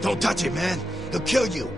Don't touch him, man. He'll kill you.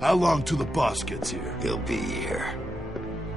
How long till the boss gets here? He'll be here.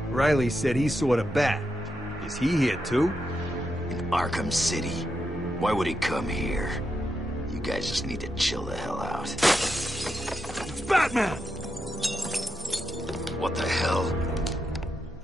Riley said he saw the bat. Is he here too? In Arkham City. Why would he come here? You guys just need to chill the hell out. It's Batman! What the hell?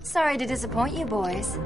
Sorry to disappoint you, boys.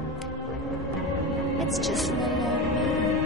It's just little old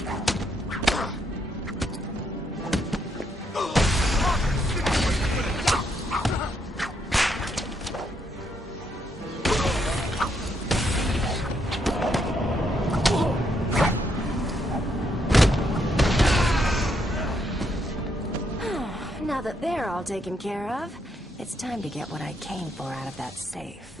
Now that they're all taken care of, it's time to get what I came for out of that safe.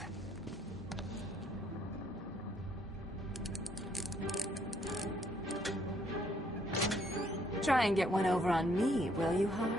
Try and get one over on me, will you, Harv?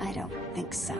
I don't think so.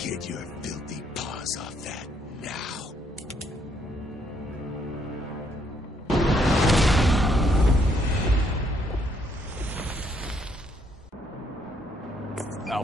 Get your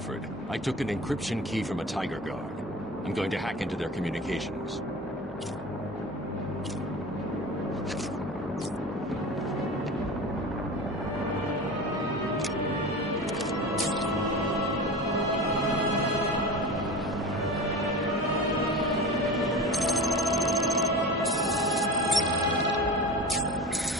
Alfred, I took an encryption key from a TYGER Guard. I'm going to hack into their communications.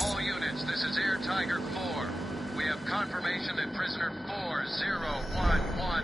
All units, this is Air TYGER 4. We have confirmation that prisoner 4011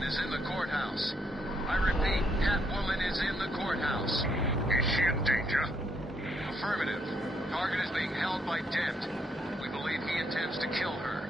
is in the courthouse. I repeat, Catwoman is in the courthouse. Is she in danger? Affirmative. Target is being held by Dent. We believe he intends to kill her.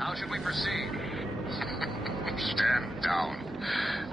How should we proceed? Stand down.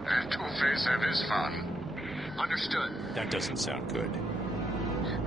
Let Two-Face have his fun. Understood. That doesn't sound good.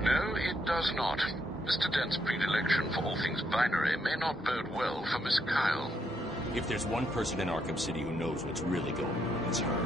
No, it does not. Mr. Dent's predilection for all things binary may not bode well for Miss Kyle. If there's one person in Arkham City who knows what's really going on, it's her.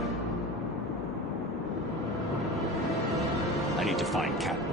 I need to find Catwoman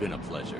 been a pleasure.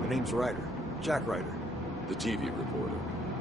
My name's Ryder. Jack Ryder. The TV reporter.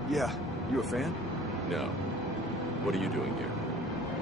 Yeah, you a fan? No. What are you doing here?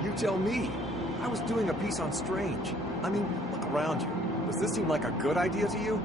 You tell me. I was doing a piece on Strange. I mean, look around you. Does this seem like a good idea to you?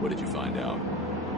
What did you find out?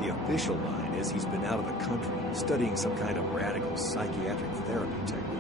The official line is he's been out of the country studying some kind of radical psychiatric therapy technique.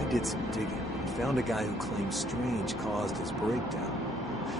I did some digging and found a guy who claims Strange caused his breakdown.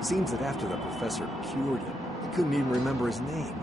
Seems that after the professor cured him, he couldn't even remember his name.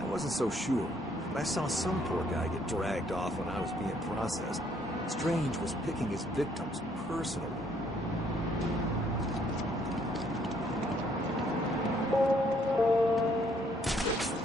I wasn't so sure, but I saw some poor guy get dragged off when I was being processed. Strange was picking his victims personally.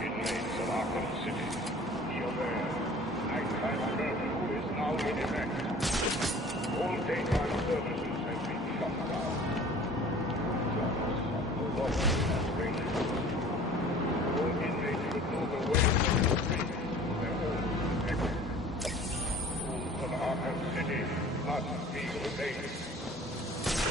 Inmates of Arkham City, be aware. Nighttime curfew is evacuated. All daytime services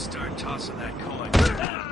start tossing that coin.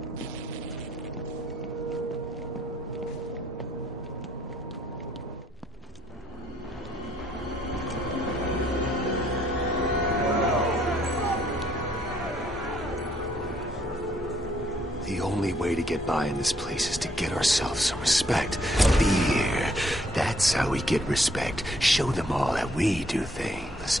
Only way to get by in this place is to get ourselves some respect. Fear. That's how we get respect. Show them all that we do things.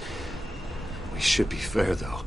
We should be fair, though.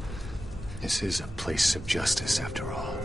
This is a place of justice, after all.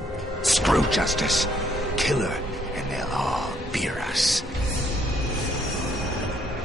Screw justice. Kill her, and they'll all fear us.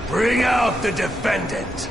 Bring out the defendant!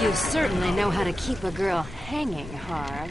You certainly know how to keep a girl hanging, Harv.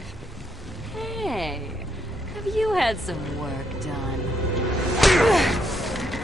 Hey, have you had some work done?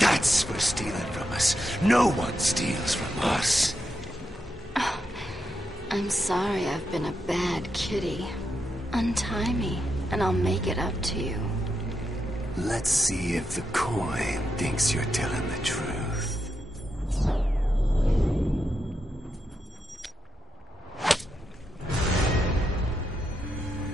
That's for stealing from us. No one steals from us. Oh, I'm sorry I've been a bad kitty. Untie me, and I'll make it up to you. Let's see if the coin thinks you're telling the truth.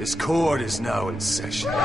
This court is now in session. Order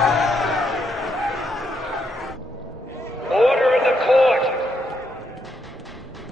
in the court!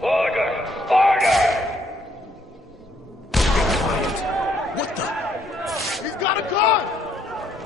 Order! Order! What the? He's got a gun!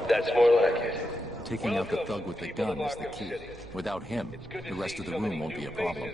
That's more like it. Taking out the thug with the gun is the key. Without him, the rest of the room won't be a problem.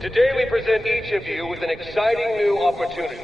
Today we present each of you with an exciting new opportunity.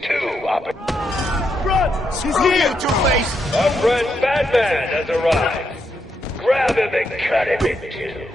Two opportunities. Run! She's here, Two-Face! Our friend Batman has arrived. Grab him and cut him in two.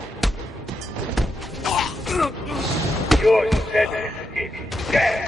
Your sentence is death,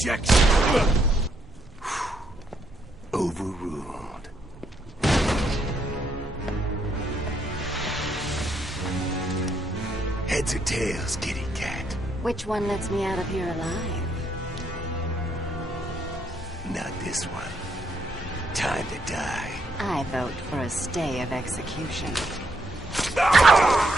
Objection! Overruled. Heads or tails, kitty cat? Which one lets me out of here alive? Not this one. Time to die. I vote for a stay of execution.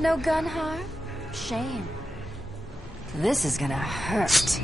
No gun harm? Shame. This is gonna hurt.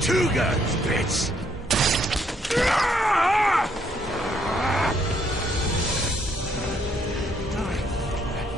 Two guns, bitch!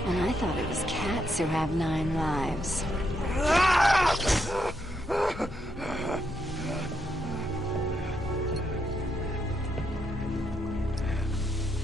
And I thought it was cats who have nine lives.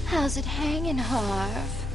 How's it hanging, Harv?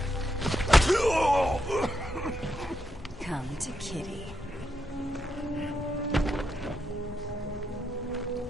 Come to Kitty.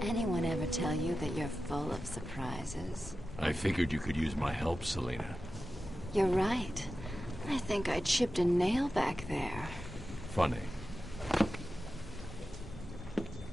Anyone ever tell you that you're full of surprises? I figured you could use my help, Selina. You're right. I think I chipped a nail back there. Funny.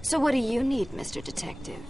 So what do you need, Mr. Detective?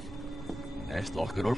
Ask Lockador.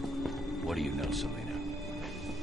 What do you know, Selina?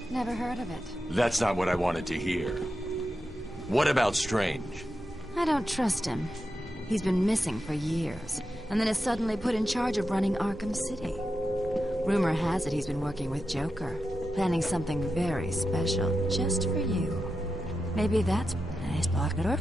Never heard of it. That's not what I wanted to hear. What about Strange? I don't trust him. He's been missing for years, and then is suddenly put in charge of running Arkham City. Rumor has it he's been working with Joker, planning something very special just for you. Maybe that's nice, Lockador.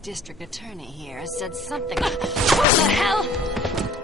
Ex-district attorney here said something. what the hell?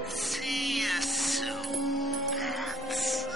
See you soon, bats.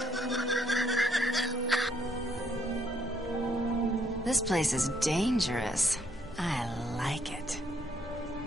This place is dangerous. I like it.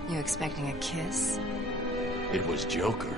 You expecting a kiss? It was Joker.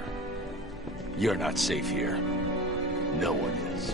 You're not safe here. No one is.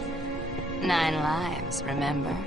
Nine lives, remember?